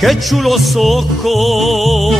qué chulos ojos,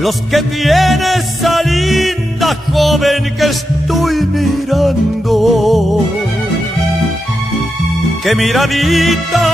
los que tiene esa linda joven que estoy mirando. Qué miradita,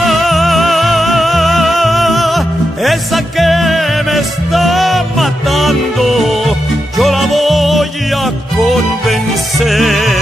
esa que me está matando, yo la voy a convencer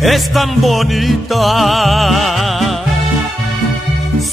es tan bonita.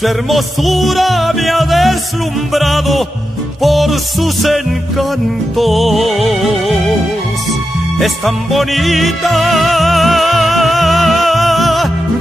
Su hermosura me ha deslumbrado por sus encantos. Es tan bonita.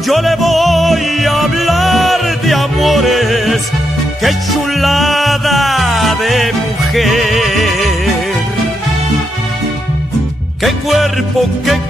Yo le voy a hablar de amores. Qué chulada de mujer. Qué cuerpo, qué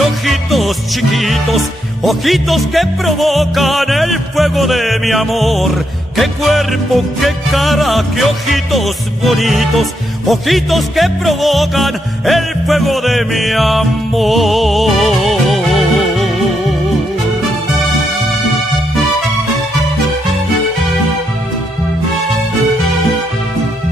ojitos chiquitos, ojitos que provocan el fuego de mi amor. Qué cuerpo, qué cara, qué ojitos bonitos, ojitos que provocan el fuego de mi amor.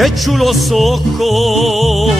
Qué chulos ojos.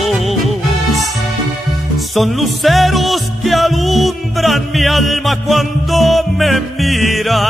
Son luceros que alumbran mi alma cuando me miran.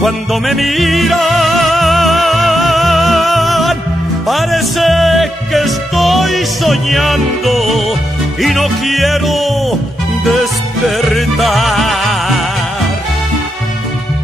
Cuando me miran, parece que estoy soñando y no quiero despertar.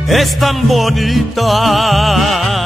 Es tan bonita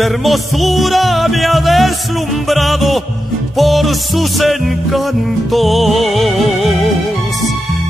su hermosura me ha deslumbrado por sus encantos.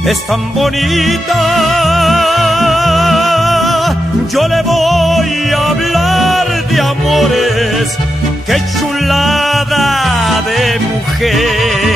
Es tan bonita, yo le voy a hablar de amores. Qué chulada de mujer.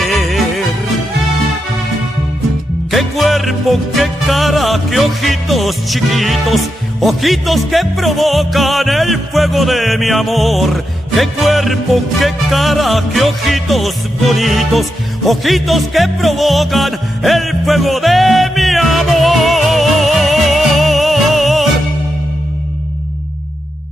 Cuerpo, qué cara, qué ojitos chiquitos ojitos que provocan el fuego de mi amor. Qué cuerpo, qué cara, qué ojitos bonitos, ojitos que provocan el fuego de